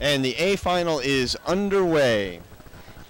And the A final is underway.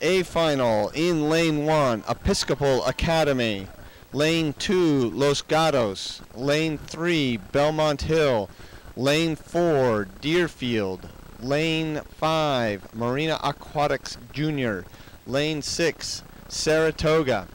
A final in lane one, Episcopal Academy. Lane two, Los Gatos. Lane three, Belmont Hill. Lane four, Deerfield. Lane five, Marina Aquatics Junior. Lane six, Saratoga.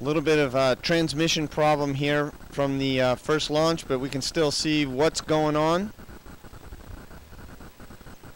A little bit of a transmission problem here from the uh, first launch, but we can still see what's going on.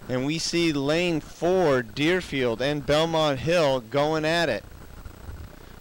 And we see lane four, Deerfield and Belmont Hill going at it.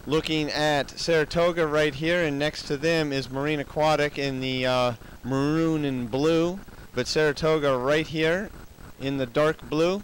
Looking at Saratoga right here, and next to them is Marine Aquatic in the uh, maroon and blue. But Saratoga right here in the dark blue.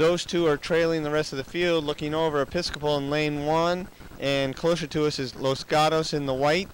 Those two are trailing the rest of the field, looking over Episcopal in lane one, and closer to us is Los Gatos in the white.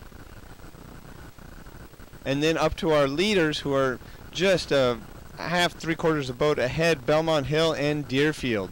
And then up to our leaders, who are just a half, three quarters of a boat ahead, Belmont Hill and Deerfield.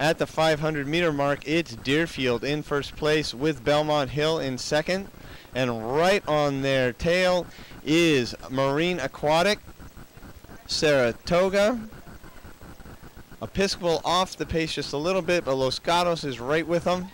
At the 500 meter mark, it's Deerfield in first place with Belmont Hill in second. And right on their tail is Marine Aquatic, Saratoga, Episcopal off the pace just a little bit, but Los Gatos is right with them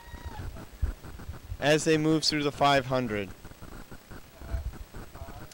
as they move through the 500.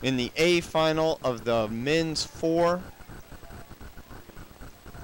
In the A final of the men's four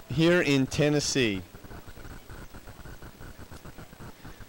here in Tennessee.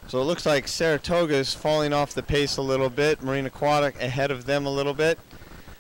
So it looks like Saratoga is falling off the pace a little bit. Marine Aquatic ahead of them a little bit.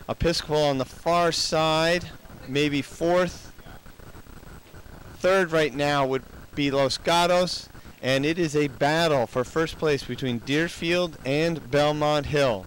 Episcopal on the far side, maybe fourth. Third right now would be Los Gatos, and it is a battle for first place between Deerfield and Belmont Hill.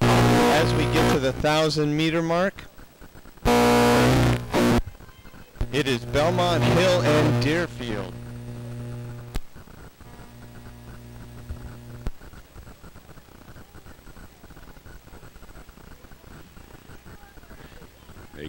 As we get to the thousand meter mark, it is Belmont Hill and Deerfield.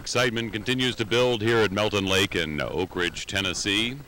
Excitement continues to build here at Melton Lake in Oak Ridge, Tennessee,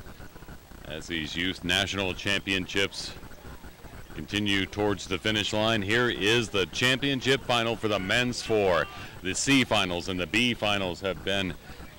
as these youth national championships continue towards the finish line. Here is the championship final for the men's four. The C finals and the B finals have been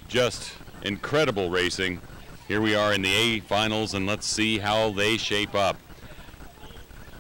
just incredible racing. Here we are in the A finals, and let's see how they shape up.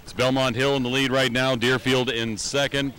It's Belmont Hill in the lead right now, Deerfield in second.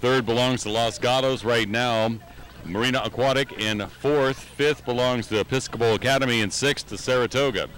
Third belongs to Los Gatos right now. Marina Aquatic in fourth. Fifth belongs to Episcopal Academy, and sixth to Saratoga.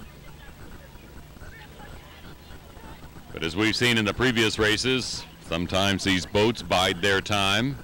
But as we've seen in the previous races, sometimes these boats bide their time.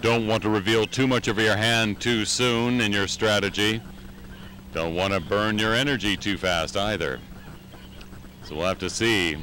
Don't want to reveal too much of your hand too soon in your strategy. Don't want to burn your energy too fast either. So we'll have to see.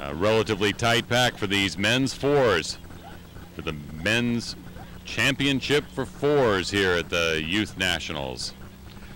A relatively tight pack for these men's fours. For the men's championship for fours here at the Youth Nationals.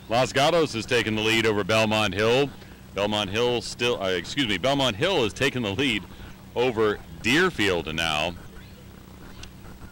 Los Gatos has taken the lead over Belmont Hill. Belmont Hill still, uh, excuse me, Belmont Hill has taken the lead over Deerfield now.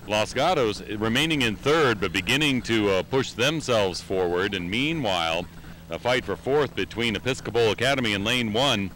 Los Gatos remaining in third, but beginning to uh, push themselves forward. And meanwhile, a fight for fourth between Episcopal Academy in lane one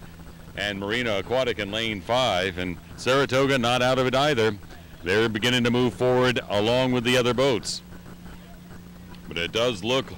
and Marina Aquatic in lane five. And Saratoga not out of it either. They're beginning to move forward along with the other boats. But it does look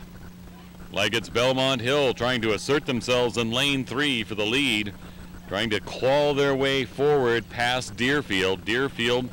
like it's Belmont Hill trying to assert themselves in lane three for the lead, trying to claw their way forward past Deerfield. Deerfield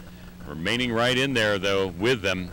remaining right in there, though, with them.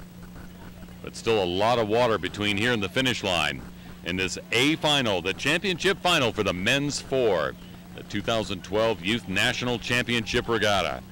But still a lot of water between here and the finish line. In this A final, the championship final for the men's four, the 2012 Youth National Championship Regatta.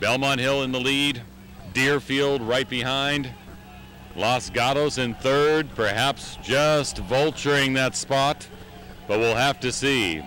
Belmont Hill in the lead, Deerfield right behind, Los Gatos in third, perhaps just vulturing that spot, but we'll have to see.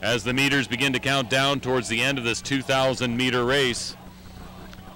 As the meters begin to count down towards the end of this 2,000 meter race,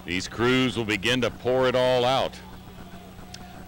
these crews will begin to pour it all out.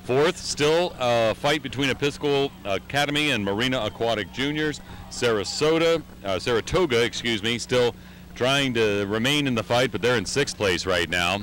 Fourth, still a fight between Episcopal Academy and Marina Aquatic Juniors. Sarasota, uh, Saratoga, excuse me, still trying to remain in the fight, but they're in sixth place right now.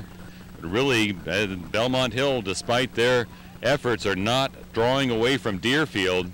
But really, uh, Belmont Hill, despite their efforts, are not drawing away from Deerfield,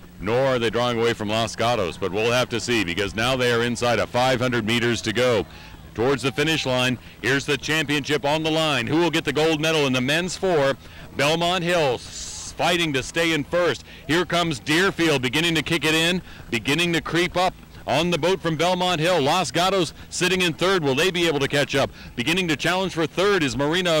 nor are they drawing away from Los Gatos. But we'll have to see because now they are inside of 500 meters to go. towards the finish line. Here's the championship on the line. Who will get the gold medal in the men's four? Belmont Hill fighting to stay in first. Here comes Deerfield beginning to kick it in, beginning to creep up on the boat from Belmont Hill. Los Gatos sitting in third. Will they be able to catch up? Beginning to challenge for third is Marina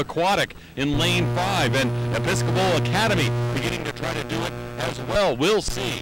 Aquatic in lane five, and Episcopal Academy beginning to try to do it as well. We'll see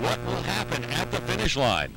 what will happen at the finish line.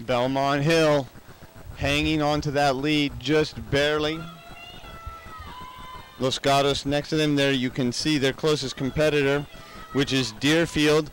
Belmont Hill hanging on to that lead just barely. Los Gatos next to them there you can see their closest competitor which is Deerfield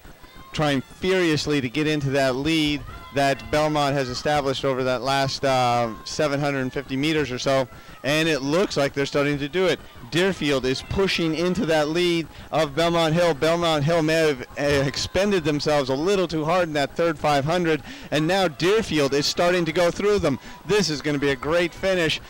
trying furiously to get into that lead that Belmont has established over that last uh, 750 meters or so and it looks like they're starting to do it. Deerfield is pushing into that lead of Belmont Hill. Belmont Hill may have uh, expended themselves a little too hard in that third 500 and now Deerfield is starting to go through them. This is going to be a great finish.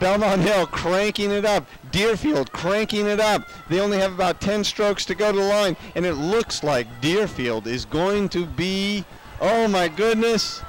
Belmont Hill cranking it up. Deerfield cranking it up. They only have about 10 strokes to go to the line, and it looks like Deerfield is going to be, oh my goodness.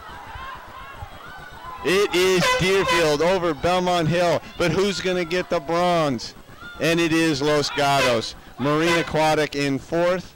It is Deerfield over Belmont Hill, but who's going to get the bronze? And it is Los Gatos. Marine Aquatic in fourth,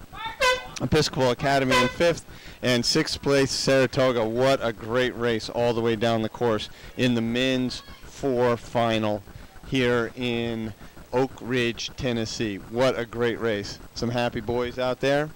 Episcopal Academy in fifth, and sixth place Saratoga. What a great race all the way down the course in the men's four final here in Oak Ridge, Tennessee. What a great race. Some happy boys out there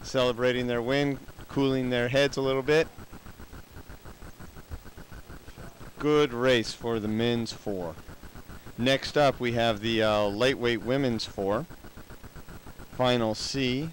celebrating their win, cooling their heads a little bit. Good race for the men's four. Next up, we have the uh, lightweight women's four, final C,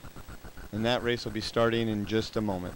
and that race will be starting in just a moment.